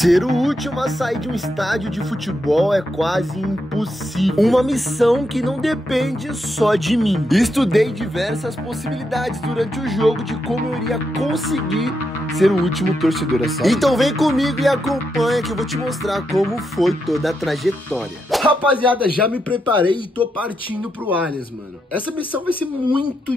Ser o último a sair de um estádio de futebol é quase impossível. Uma missão que não depende só de mim. Estudei diversas possibilidades durante o jogo de como eu iria conseguir ser o último torcedor a sair. Então vem comigo e acompanha que eu vou te mostrar como foi toda a trajetória. Rapaziada, já me preparei e tô partindo pro Allianz, mano. Essa missão vai ser muito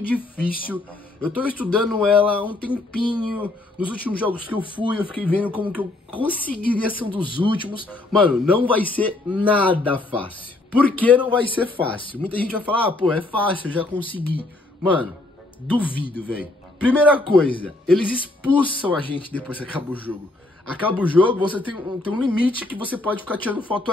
difícil. Eu tô estudando ela há um tempinho. Nos últimos jogos que eu fui, eu fiquei vendo como que eu conseguiria ser um dos últimos. Mano, não vai ser nada fácil. Por que não vai ser fácil? Muita gente vai falar, ah, pô, é fácil, eu já consegui. Mano, duvido, velho. Primeira coisa, eles expulsam a gente depois que acaba o jogo. Acaba o jogo, você tem um, tem um limite que você pode ficar tirando foto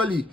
ali.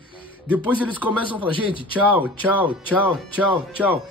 Depois eles começam a falar, gente, tchau, tchau, tchau, tchau, tchau.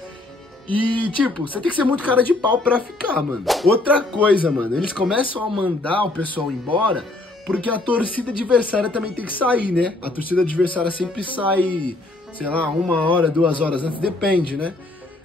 E, tipo, você tem que ser muito cara de pau pra ficar, mano. Outra coisa, mano, eles começam a mandar o pessoal embora porque a torcida adversária também tem que sair, né? A torcida adversária sempre sai, sei lá, uma hora, duas horas antes, depende, né?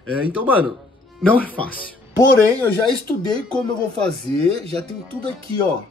É, então, mano, não é fácil. Porém, eu já estudei como eu vou fazer, já tenho tudo aqui, ó.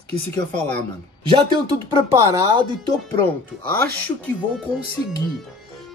Esqueci que eu ia falar, mano. Já tenho tudo preparado e tô pronto. Acho que vou conseguir.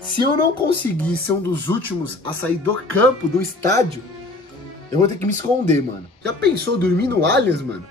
Se eu não conseguir ser um dos últimos a sair do campo, do estádio, eu vou ter que me esconder, mano. Já pensou dormir no Allianz, mano?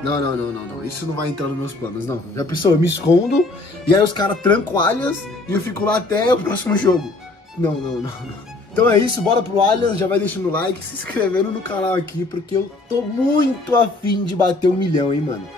Não, não, não, não, não. Isso não vai entrar nos meus planos, não. Já pensou? Eu me escondo e aí os caras trancam o Allianz e eu fico lá até o próximo jogo. Não, não, não, não. Então é isso, bora pro Allianz, já vai deixando o like, se inscrevendo no canal aqui, porque eu tô muito afim de bater um milhão, hein, mano.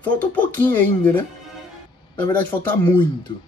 Falta um pouquinho ainda, né? Na verdade, falta muito.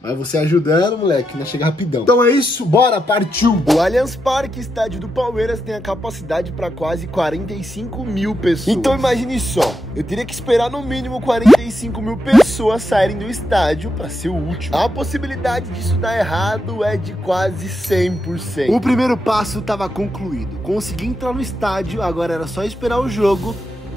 Mas você ajudando, moleque, né? Chega rapidão. Então é isso, bora, partiu! O Allianz Parque, estádio do Palmeiras, tem a capacidade para quase 45 mil pessoas. Então imagine só, eu teria que esperar no mínimo 45 mil pessoas saírem do estádio para ser o último. A possibilidade disso dar errado é de quase 100%. O primeiro passo estava concluído. Consegui entrar no estádio, agora era só esperar o jogo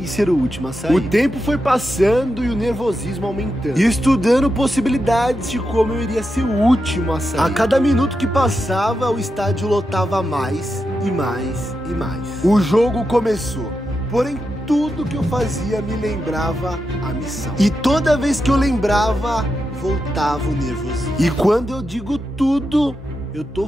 e ser o último a sair. O tempo foi passando e o nervosismo aumentando. E estudando possibilidades de como eu iria ser o último a sair. A cada minuto que passava, o estádio lotava mais e mais e mais. O jogo começou. Porém, tudo que eu fazia me lembrava a missão. E toda vez que eu lembrava, voltava o nervosismo. E quando eu digo tudo, eu tô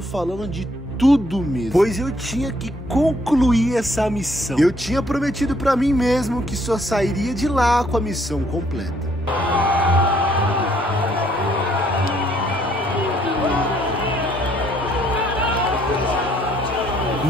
falando de tudo mesmo. Pois eu tinha que concluir essa missão. Eu tinha prometido para mim mesmo que só sairia de lá com a missão completa.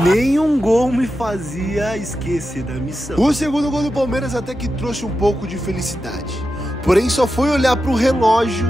Nenhum gol me fazia esquecer da missão. O segundo gol do Palmeiras até que trouxe um pouco de felicidade. Porém, só foi olhar para o relógio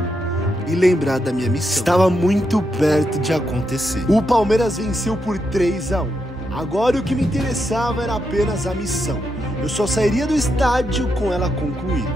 e lembrar da minha missão. Estava muito perto de acontecer. O Palmeiras venceu por 3 a 1. Agora o que me interessava era apenas a missão. Eu só sairia do estádio com ela concluída.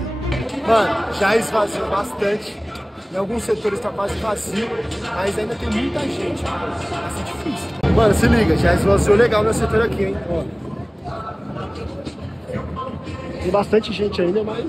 Mano, já esvaziou bastante. Em alguns setores está quase vazio, mas ainda tem muita gente. Vai ser difícil. Mano, se liga, já esvaziou legal meu setor aqui, hein? Ó. Tem bastante gente ainda, mas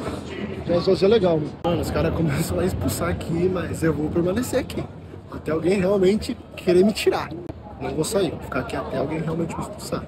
já é legal, mano. mano os caras começam a expulsar aqui, mas eu vou permanecer aqui. Até alguém realmente querer me tirar. Não vou sair, vou ficar aqui até alguém realmente me expulsar.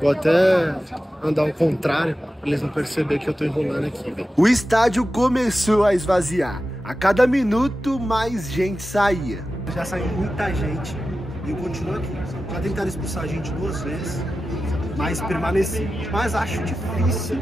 Vou até andar ao contrário, pra eles não perceberem que eu tô enrolando aqui, velho. O estádio começou a esvaziar. A cada minuto, mais gente saía. Já saiu muita gente e eu continuo aqui. Já tentaram expulsar a gente duas vezes, mas permaneci. Mas acho difícil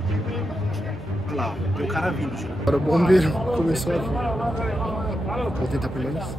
lá, tem um cara vindo já. Agora o bombeiro começou a vir. Vou tentar permanecer.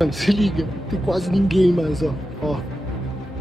Mano, se liga, tem quase ninguém mais, ó. Ó,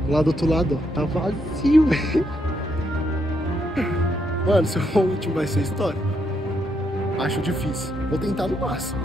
lá do outro lado, ó, tá vazio, velho. Mano, se o último vai ser história. Acho difícil. Vou tentar no máximo.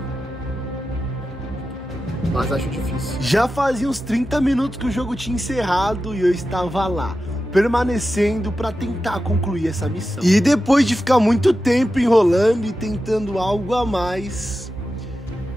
Mas acho difícil. Já fazia uns 30 minutos que o jogo tinha encerrado e eu estava lá permanecendo para tentar concluir essa missão. E depois de ficar muito tempo enrolando e tentando algo a mais,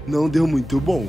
não deu muito bom.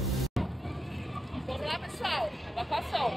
Vamos lá, pessoal. Evacuação.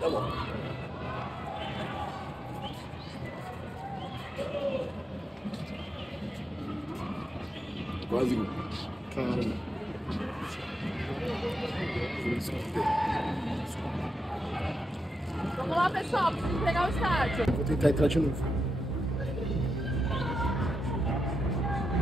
Tá bom. Quase. Cara. Vamos lá, pessoal. Preciso entregar o estádio. Vou tentar entrar de novo.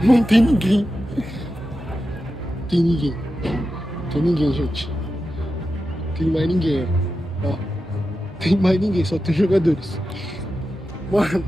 Não tem ninguém. Tem ninguém. Tem ninguém, gente. Tem mais ninguém, ó. Tem mais ninguém, só tem jogadores. Mano,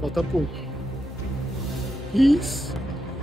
falta pouco. Isso.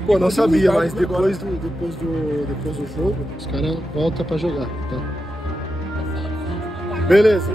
Pô, não sabia, mas depois do, depois do, depois do jogo, os caras voltam pra jogar, tá? Beleza.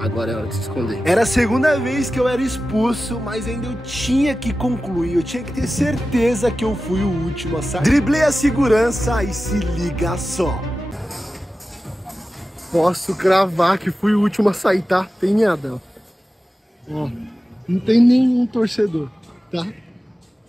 Agora é hora de se esconder. Era a segunda vez que eu era expulso, mas ainda eu tinha que concluir. Eu tinha que ter certeza que eu fui o último a sair. Driblei a segurança e se liga só. Posso cravar que fui o último a sair, tá? Tem nada. Ó, não tem nenhum torcedor, tá?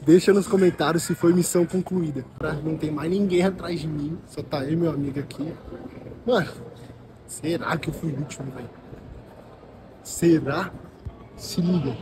Deixa nos comentários se foi missão concluída. Não tem mais ninguém atrás de mim. Só tá eu e meu amigo aqui. Mano, será que eu fui o último, velho? Será? Se liga.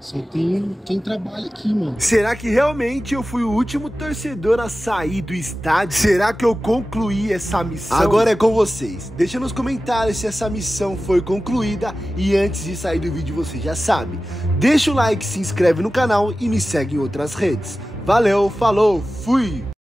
Só tem quem trabalha aqui, mano. Será que realmente eu fui o último torcedor a sair do estádio? Será que eu concluí essa missão? Agora é com vocês. Deixa nos comentários se essa missão foi concluída e antes de sair do vídeo você já sabe. Deixa o like, se inscreve no canal e me segue em outras redes. Valeu, falou, fui!